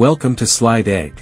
Welcome to SlideEgg.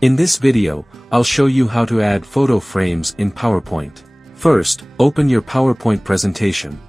In this video, I'll show you how to add photo frames in PowerPoint. First, open your PowerPoint presentation.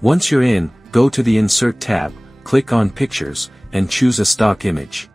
Once you're in, go to the Insert tab, click on Pictures, and choose a stock image.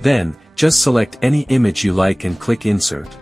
Then, just select any image you like and click Insert.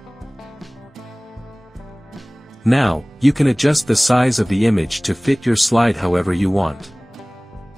Now, you can adjust the size of the image to fit your slide however you want.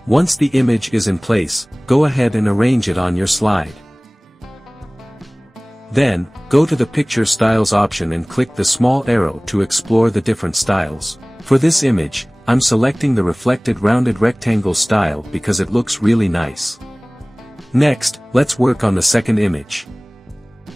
Once the image is in place, go ahead and arrange it on your slide. Then, go to the Picture Styles option and click the small arrow to explore the different styles. For this image, I'm selecting the reflected rounded rectangle style because it looks really nice. Next, let's work on the second image.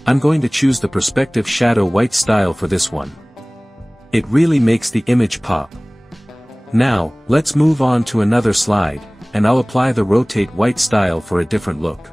I'm going to choose the perspective shadow white style for this one. It really makes the image pop. Now, let's move on to another slide, and I'll apply the rotate white style for a different look.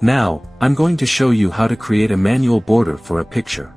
Now, I'm going to show you how to create a manual border for a picture.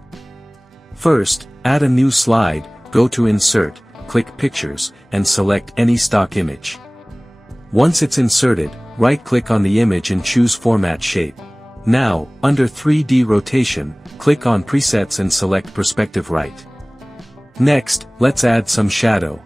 First, add a new slide, go to Insert, click Pictures, and select any stock image. Once it's inserted, right-click on the image and choose Format Shape. Now, under 3D Rotation, click on Presets and select Perspective Right. Next, let's add some shadow.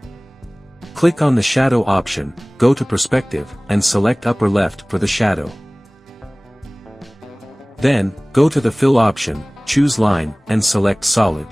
Click on the shadow option, go to perspective, and select upper left for the shadow. Then, go to the fill option, choose line, and select solid.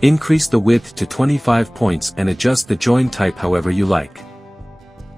Increase the width to 25 points and adjust the join type however you like.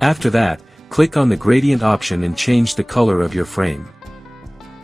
After that, click on the gradient option and change the color of your frame.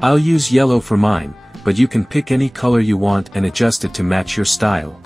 I'll use yellow for mine, but you can pick any color you want and adjust it to match your style.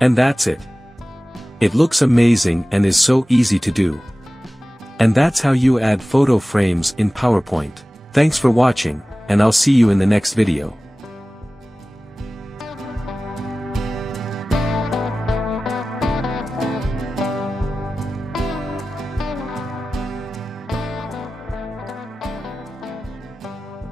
And that's it. It looks amazing and is so easy to do. And that's how you add photo frames in PowerPoint. Thanks for watching, and I'll see you in the next video.